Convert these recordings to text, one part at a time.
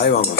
Ahí vamos.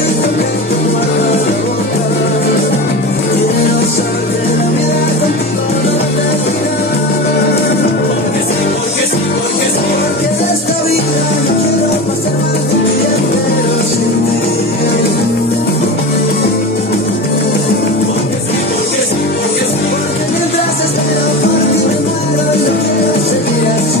Yes.